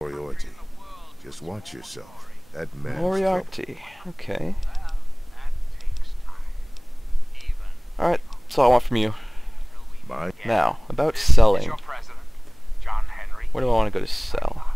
Moriarty. Just watch yourself. That man's Moriarty. Okay. Alright, that's all I want from you. trouble. My Now, about selling. President, John Henry. Where do I want to go to sell?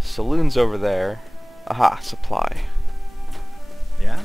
Saloon's over there. Aha, supply. Yeah?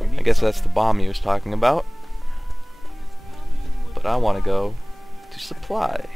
I guess that's the bomb he was talking about. But I want to go to supply.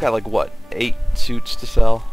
I got like what, eight suits to sell?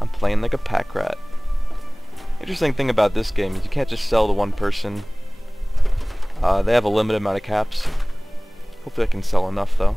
I'm playing like a pack rat. Interesting thing about this game is you can't just sell to one person. Uh, they have a limited amount of caps. Hopefully I can sell enough though.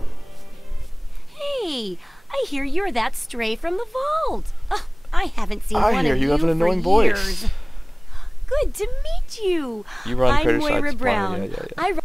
Hey, I hear you're that stray from the vault. Oh, I haven't seen I one hear of you you have an annoying voice. years. Good to meet you. You run I'm Moira Brown. yeah, yeah, yeah. I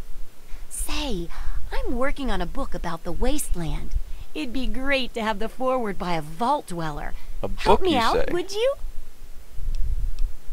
say, I'm working on a book about the wasteland. It'd be great to have the foreword by a vault dweller. A Help me you out, say? would you?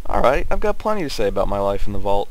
Alright, I've got plenty to say about my life in the vault.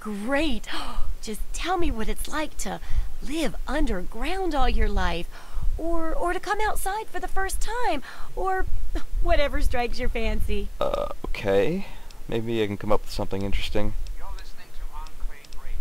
Great. Just tell me what it's like to live underground all your life, or or to come outside for the first time, or whatever strikes your fancy. Uh, okay. Maybe I can come up with something interesting. You're listening to Enclave Radio.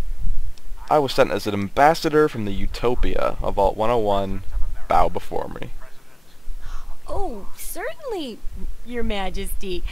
I was sent as an ambassador from the Utopia of Vault 101. Bow before me. Oh, certainly, Your Majesty.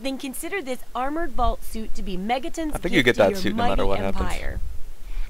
Then consider this armored vault suit to be Megaton's I think gift you get that your suit no matter what happens. empire.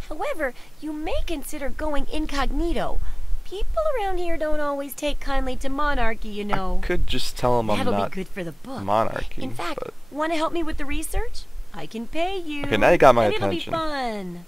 However, you may consider going incognito. People around here don't always take kindly to monarchy, you know. I could just tell I'm That'll not be good for the book. monarchy. In fact, but want to help me with the research? I can pay you. Okay, now you got my and attention. It'll be fun.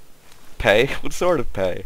Pay? What sort of pay?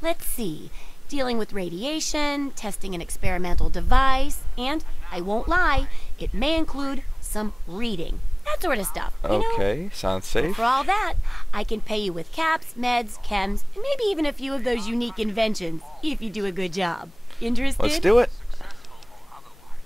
Let's see. Dealing with radiation, testing an experimental device, and I won't lie, it may include some reading. That sort of stuff. You know? Okay, sounds safe. For all that, I can pay you with caps, meds, chems, and maybe even a few of those unique inventions, if you do a good job. Interested? Let's do it.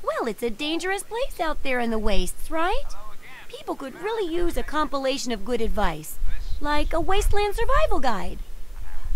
Well, it's a dangerous place out there in the wastes, right? People could really use a compilation of good advice, like a wasteland survival guide.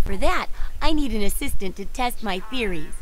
For that, I need an assistant to test my theories.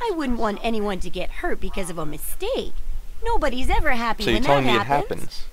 I wouldn't want anyone to get hurt because of a mistake. Nobody's ever happy So you're when telling that me it happens. happens?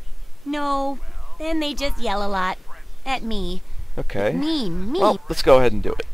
No, then they just yell a lot. At me. Okay. Me, me. Well, let's go ahead and do it.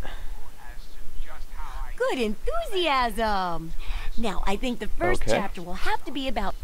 Good enthusiasm. Now, I think the first Okay. chapter will have to be about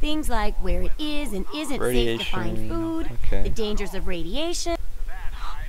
things like where it is and isn't safe to find food, okay. the dangers of radiation.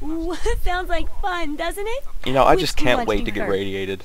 Ooh, sounds like fun, doesn't it? You know, I Which just can't wait to get radiated.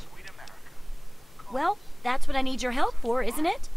Well, that's what I need your help for, isn't it?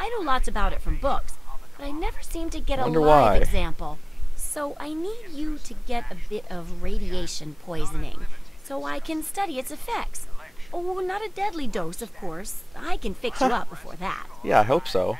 I know lots about it from books, but I never seem to get a Wonder live why. example. So I need you to get a bit of radiation poisoning, so I can study its effects. Oh, not a deadly dose, of course. I can fix you up before that. Yeah, I hope so.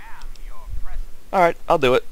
Alright, I'll do it.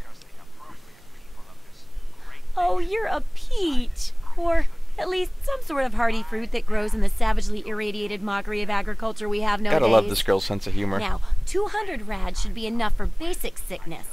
Oh, you're a peach. Or at least some sort of hardy fruit that grows in the savagely irradiated mockery of agriculture we have nowadays. Gotta love this girl's sense of humor. Now, 200 rads should be enough for basic sickness.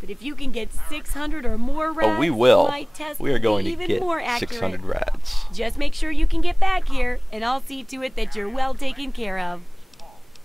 But if you can get 600 or more rads, Oh, we will. We are going to even get more accurate. 600 rads. Just make sure you can get back here, and I'll see to it that you're well taken care of.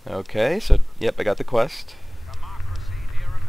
Okay, so, yep, I got the quest.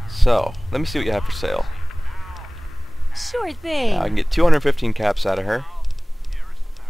So, let me see what you have for sale. Sure uh, thing. Now, I can get 215 caps out of her.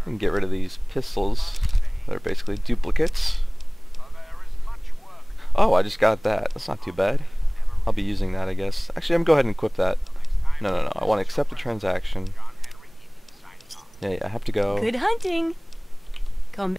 I can get rid of these pistols that are basically duplicates. Oh, I just got that. That's not too bad. I'll be using that, I guess. Actually, I'm going to go ahead and equip that. No, no, no. I want to accept the transaction. Yeah, yeah, I have to go. Good hunting. Come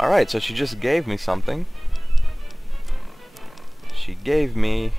Alright, so she just gave me something. She gave me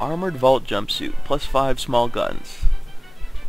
armored vault jumpsuit, plus 5 small guns,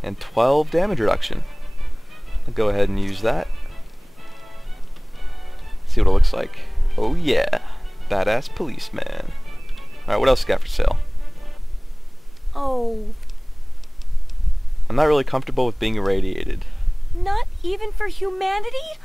and 12 damage reduction. I'll go ahead and use that. See what it looks like. Oh yeah, badass policeman. Alright, what else you got for sale? Oh, I'm not really comfortable with being irradiated. not even for humanity?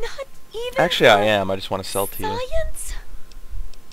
Not even Actually, I am. I just want to sell to you. Science?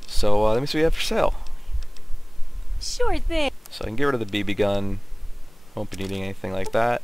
So, uh, let me see what you have for sale. Sure thing. So I can get rid of the BB gun. Won't be needing anything like that.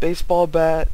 Baseball bat.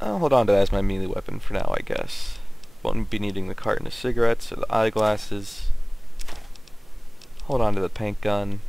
I'll hold on to that as my melee weapon for now, I guess. Won't be needing the carton of cigarettes or the eyeglasses. Hold on to the paint gun.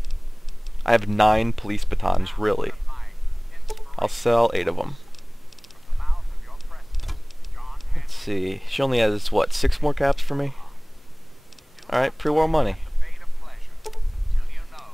I have nine police batons, really. I'll sell eight of them. Let's see. She only has, what, six more caps for me? Alright, pre-war money.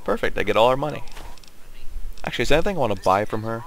Perfect, I get all our money. Actually, is there anything I want to buy from her?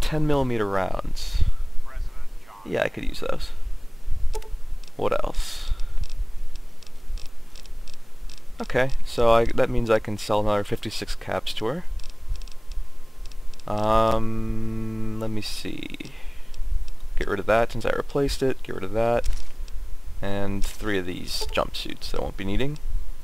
10 millimeter rounds. Yeah, I could use those. What else? Okay, so I, that means I can sell another 56 caps to her. Um, let me see. Get rid of that since I replaced it. Get rid of that. And three of these jumpsuits that I won't be needing.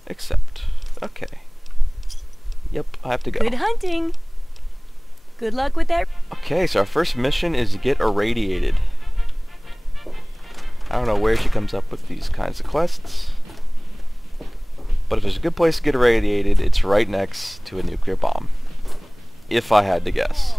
Except. Okay. Yep, I have to go. Good hunting. Good luck with that. Okay, so our first mission is to get irradiated. I don't know where she comes up with these kinds of quests. But if there's a good place to get irradiated, it's right next to a nuclear bomb. If I had to guess.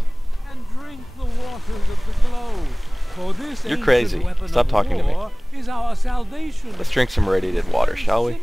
And drink the waters of the globe. For this You're crazy. Stop talking to me. war Is our salvation. Let's drink some irradiated water, shall we?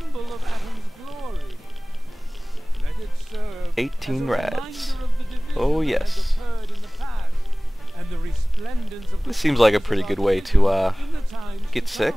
18 rads. Oh yes. This seems like a pretty good way to uh, get sick,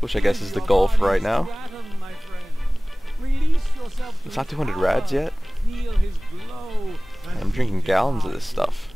which I guess is the goal for right now. It's not 200 rads yet. I'm drinking gallons of this stuff.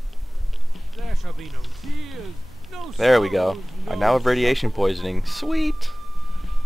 There we go. I now have radiation poisoning. Sweet!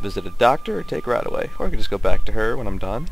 Visit a doctor or take Radaway. Or I can just go back to her when I'm done.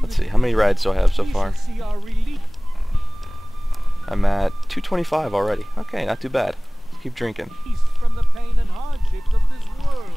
Let's see, how many rads do I have so far? I'm at 225 already. Okay, not too bad. Keep drinking.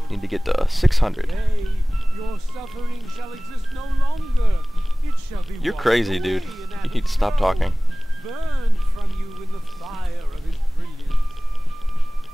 Need to get to 600. Yea, your suffering shall exist no longer. It shall be You're crazy, dude. You need to stop talking.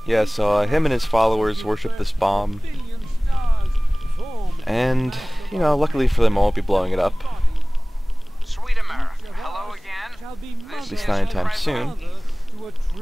Yeah, so uh, him and his followers worship this bomb. And, you know, luckily for them, I won't be blowing it up. Sweet America, hello again. Shall be At least not anytime soon.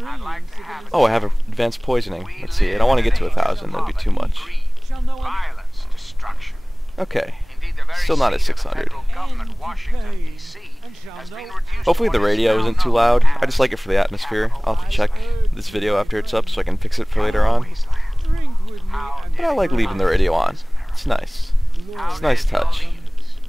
I'd like to have Oh, I have advanced poisoning. Let's see, I don't want to get to a thousand, that'd be too much. Shall know an Violence, destruction. Okay. Indeed, the very Still not at seat of the 600. federal government, end Washington, decay, D.C., and shall has been know reduced Hopefully the radio isn't too loud. I just like it for the atmosphere. I'll have to check this video after it's up so I can fix it for later on. Wasteland. drink with me and But I like leaving the radio on. It's nice. Glory. It's a nice touch.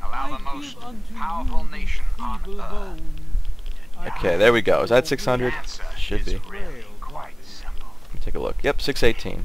Allow the I most give unto powerful you the nation on feeble earth. bones. I Okay, there we go. Is that 600? answer Should be. really quite simple. Let me take a look. Yep, 618.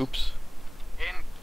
Oops.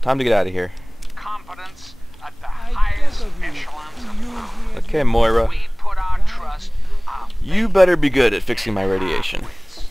Time to get out of here. competence at the highest of you echelons to of use power. me as Okay, Moira. We put our trust, our You better be good at fixing my radiation. wits.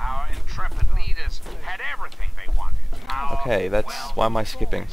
Our intrepid leaders had everything they wanted. Our Okay, that's... Why am I skipping?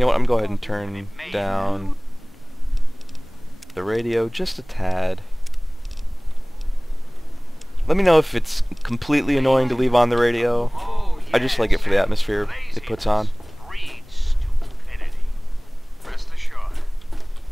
You know what, I'm going to go ahead and turn down the radio just a tad. Let me know if it's completely annoying to leave on the radio. I just like it for the atmosphere it puts on.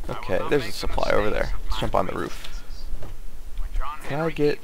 Okay, there's a supply over there. Let's jump on the roof. Can I get-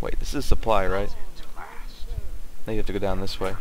Wait, this is supply, right? Now you have to go down this way.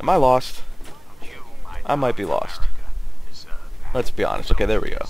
Am I lost? I might be lost. Let's be honest. Okay, there we go.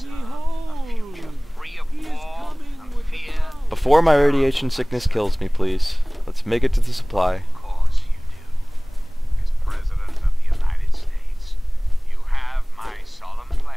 Before my radiation sickness kills me, please. Let's make it to the supply.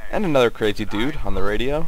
And another crazy dude on the radio.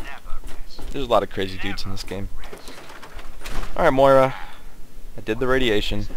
There's a lot of crazy dudes in this game. Alright, Moira. I did the radiation.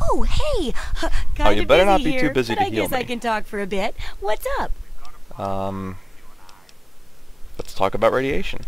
Oh, hey! Oh, Kinda you better not busy be too here, busy but to I heal guess I can talk for a bit. What's up? Um, let's talk about radiation.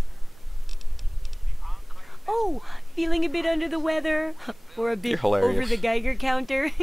Oh, feeling a bit under the weather? Or a bit over the Geiger counter?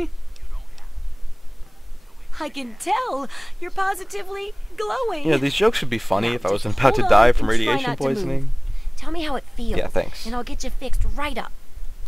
I can tell. You're positively glowing. Yeah, these jokes would be funny if I was just about to die on from radiation not to move. poisoning. Tell me how it feels. Yeah, thanks. And I'll get you fixed right up.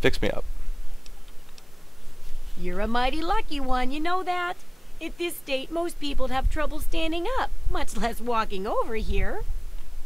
Fix me up. You're a mighty lucky one, you know that? At this state, most people'd have trouble standing up, much less walking over here.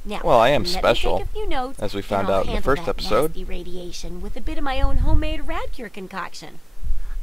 Now, Well, I am special, take a few notes, as we found out in the first episode. nasty radiation with a bit of my own homemade rad cure concoction.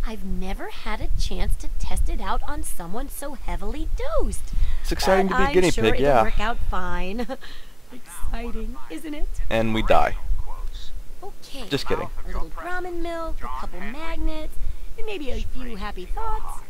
I've never had a chance to test it out on someone so heavily dosed. It's exciting but to be a I'm guinea sure pig, yeah. work out fine. Exciting, isn't it? And we die. Okay. Just kidding. A little Brahmin milk, a couple magnets, and maybe a few happy thoughts.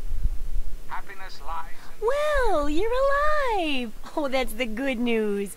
Happiness lies Well, you're alive! Oh, that's the good news.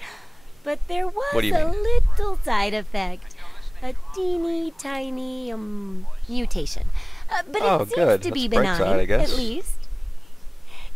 But there was What do you a mean? little side effect. A teeny tiny um mutation. Uh, but Oh, it seems good. to be That's bright benign, side, I guess. at least.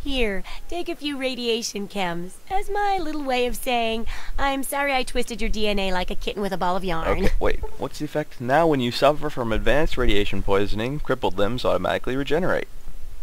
Here, take a few radiation chems as my little way of saying, I'm sorry I twisted your DNA like a kitten with a ball of yarn. Okay, wait, what's the effect? Now when you suffer from advanced radiation poisoning, crippled limbs automatically regenerate.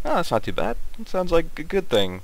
Oh, that's not too bad. It sounds like a good thing.